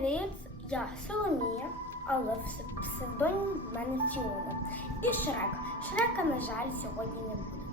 Привіт, я Соломія, але пс- псевдонім в мене Фіона. І Шрек. Шрека, на жаль, сьогодні не буде.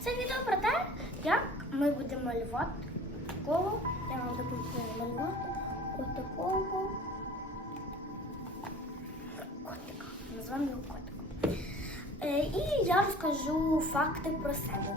Це відео про те, як ми будемо малювати такого. Я вам допомогу малювати отакого котика. Назвемо його котиком. Е, і я розкажу факти про себе.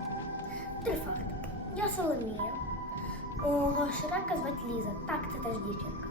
Три факти. Я Соломія. Шрека звати Ліза. Так, це теж дівчинка.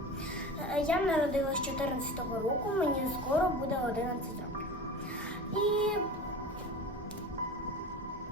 Е, Я народилась 14-го року, мені скоро буде 11 років. І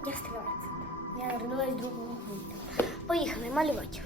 я стрілець. Я народилась 2 грудня. Поїхали малювати.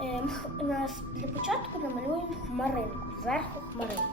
Ем, нас для початку намалюємо хмаринку. Зверху хмаринку.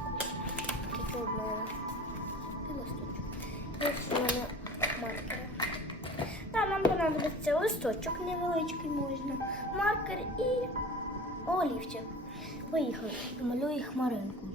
Такі у мене і листочок. Ось у мене маркери. Понадобиться листочок невеличкий можна, маркер і олівчик. Поїхали. Малюю хмаринку.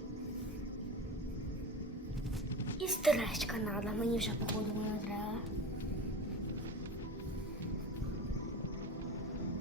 І стречка треба, мені вже походу вона треба.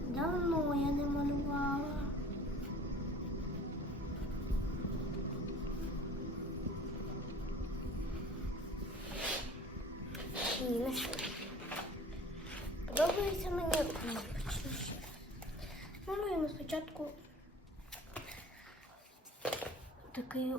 Давно я не малювала. Ні, не сьогодні. Подобається мені. Ну, почну ще раз. Малюємо спочатку такий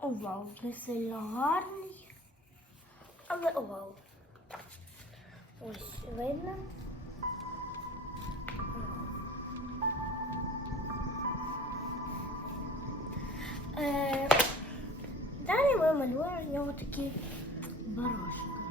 овал. Не гарний, але овал. Ось видно. Е, далі ми малюємо з нього такі барашки.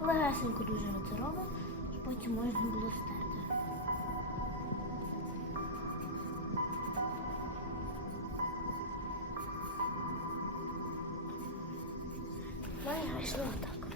Легесенько дуже це робимо, і потім можна було стерти. Мене вийшло так.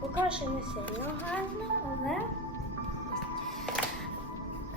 Поки що не сильно гарно, але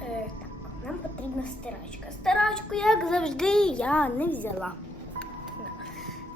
е, так, нам потрібна стирачка. Стирачку, як завжди, я не взяла.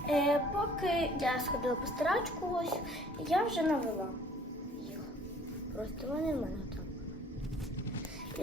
Е, поки я сходила по стирачку, ось я вже навела їх. Просто вони в мене там.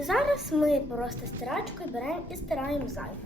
І зараз ми просто стирачкою беремо і стираємо зайве.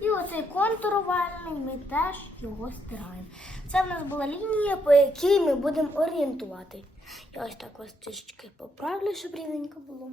І оцей контур овальний ми теж його стираємо. Це в нас була лінія, по якій ми будемо орієнтувати. Я ось так ось трішечки поправлю, щоб рівненько було.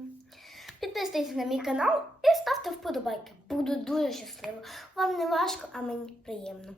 Підписуйтесь на мій канал і ставте вподобайки. Буду дуже щаслива. Вам не важко, а мені приємно.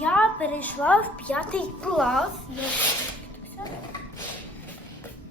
Я перейшла в п'ятий клас. Я-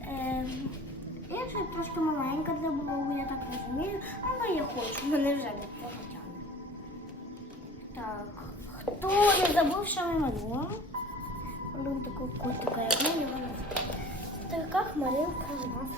Ем, я ще трошки маленька для було, я так розумію, але я хочу, мене вже не потягне. Так, хто не забув, що ми малюємо? Малюємо такого котика, як ми його назвали. Така хмаринка з нас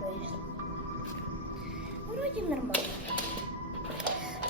вийшла. Вроді нормально.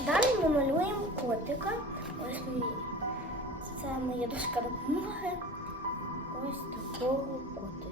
Далі ми малюємо котика. Ось мій. Це моя дошка допомоги. Ось такого котика.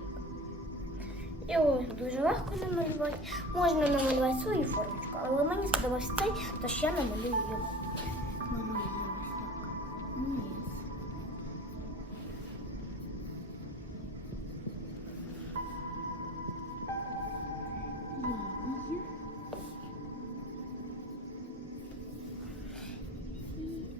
Ось дуже легко намалювати. Можна намалювати свою формочку, але мені сподобався цей, тож я намалюю його.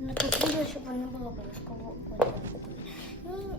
Не щоб вони було обов'язково однакові.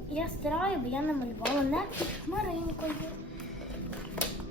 Я стираю, бо я намалювала не хмаринкою.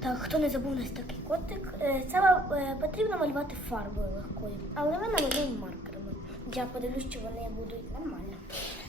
Так, хто не забув у нас такий котик. Це е, потрібно малювати фарбою легкою, але ми намалюємо маркерами. Я подивлюсь, чи вони будуть нормально.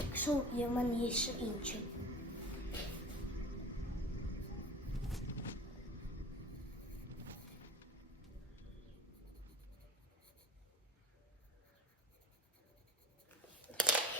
Якщо в мене є ще інші.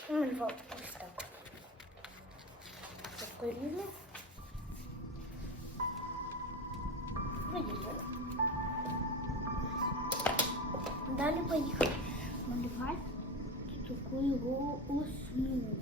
Малював ось так. Такою рівно. треба їх малювати таку його основу.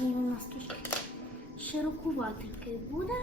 І у нас трошки широкуватенький буде.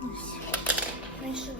Ось. Знайшов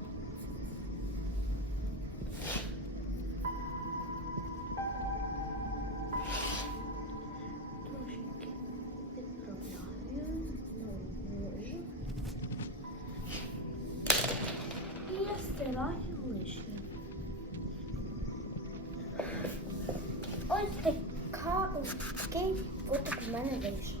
вийшов.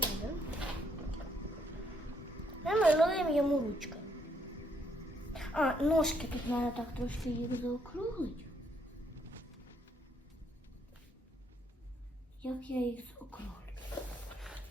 Добре. Ми йому ручки. А, ножки тут мене так трошки їх заокруглить. Як я їх заокруглю?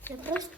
Я просто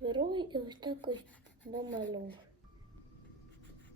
беру і ось так ось домалюю.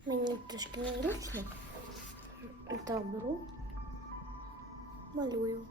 Мені трошки незручно. Так беру, малюю.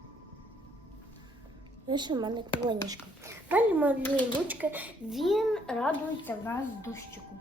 Ось у мене клонішка. Далі малюю ручки, він радується в нас дощику.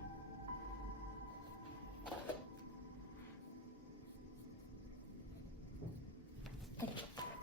Так,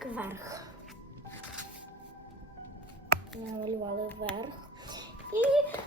вверх. Намалювали вверх. І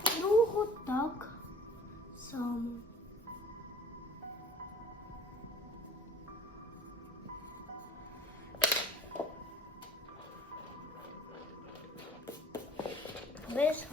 Вийшов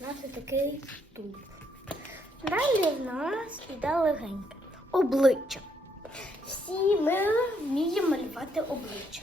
у нас такий стул. Далі в нас іде легеньке обличчя. Всі ми вміємо малювати обличчя.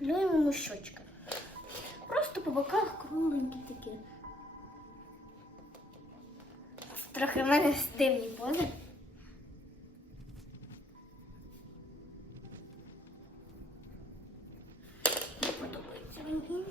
Малюємо щочки. Просто по боках кругленькі такі. Трохи в мене стивні пози.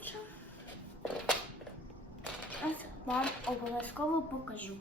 Він. Зараз вам обов'язково покажу.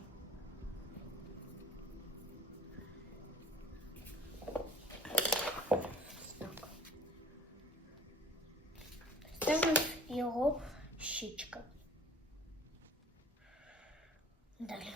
Це ось його щічка. Далі.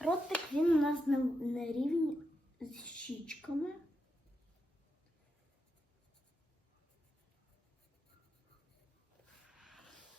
Ротик він у нас на, на рівні з щічками.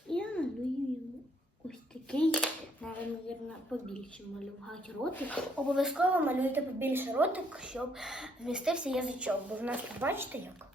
Я малюю йому ось такий, навіть, побільше малювати ротик. Обов'язково малюйте побільше ротик, щоб вмістився язичок, бо в нас тут бачите як?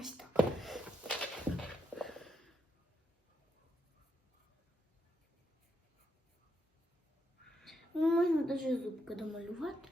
Ось так. Ну, можна навіть зубки домалювати,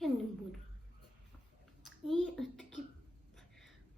я не буду. І ось такі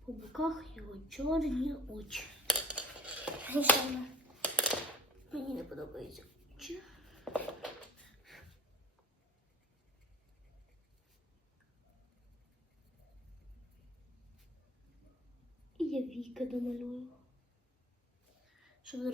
по боках його чорні очі. Звичайно, мені не подобаються очі. І я віка домалюю. Щоб ви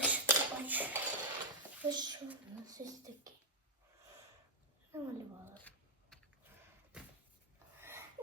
що це очі. Ось що у нас ось такі. Намалювала.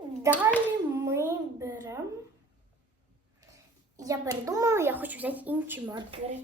Далі ми беремо. Я передумала, я хочу взяти інші маркери.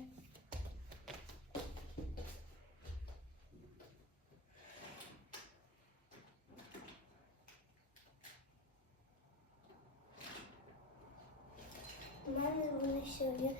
У мене вони сьогодні,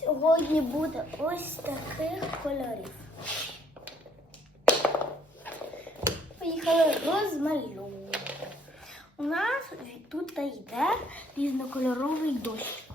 сьогодні буде ось таких кольорів. Поїхали розмальовувати. У нас тут йде різнокольоровий дощ.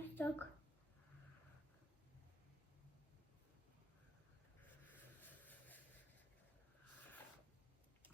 Ось так.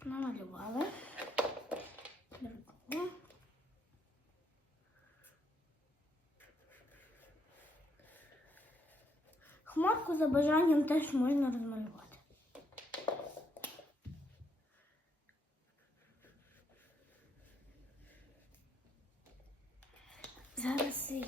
Намалювали. Друкуємо. Хмарку за бажанням теж можна розмалювати.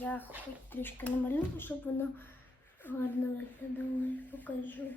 Я хоч трішки намалюю, щоб воно гарно виглядало. Покажу.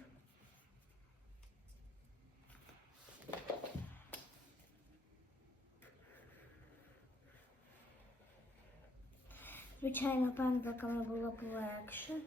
Звичайно, пензликами було б легше.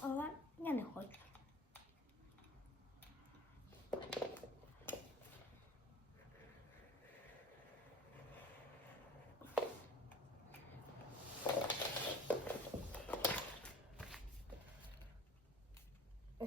Але я не хочу.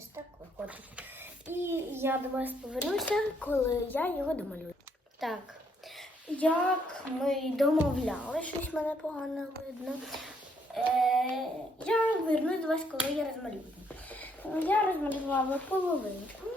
Ось так виходить. І я до вас повернуся, коли я його домалюю. Так, як ми домовляли, щось мене погано видно. Е, я вернусь до вас, коли я розмалюю. Я розмалювала половинку.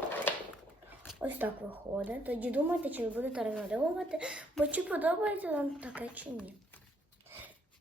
Ось так виходить. Тоді думайте, чи ви будете розмальовувати, бо чи подобається вам таке чи ні.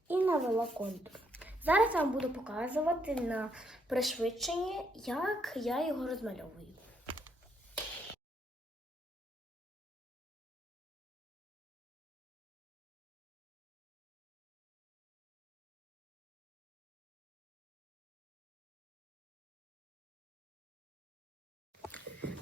І навела контур. Зараз я вам буду показувати на пришвидшенні, як я його розмальовую.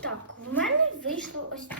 Так, в мене вийшло ось так.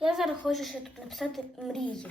Я зараз хочу ще тут написати мрії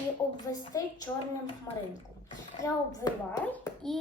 і обвести чорним хмаринку. Я обвела і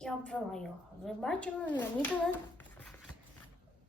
я обвела його. Ви бачили, намітили?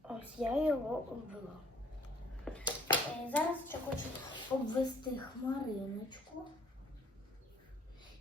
Ось я його обвела. Е, Зараз ще хочу обвести хмариночку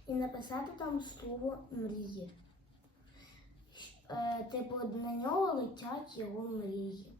і написати там слово мрії. Е, Типу на нього летять його мрії.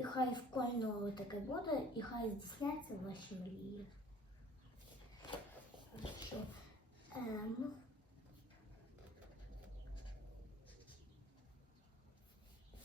І хай в кожного таке буде, і хай здійсняться ваші мрії. Що? Ем.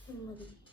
Мрії.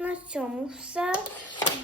На цьому все.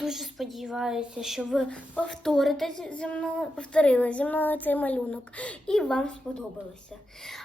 Дуже сподіваюся, що ви повторите зі мною, повторили зі мною цей малюнок і вам сподобалося.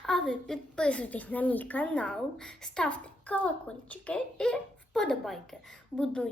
А ви підписуйтесь на мій канал, ставте колокольчики і вподобайки. Буду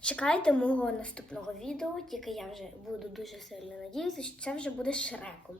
чекайте мого наступного відео, тільки я вже буду дуже сильно надіятися, що це вже буде Шреком.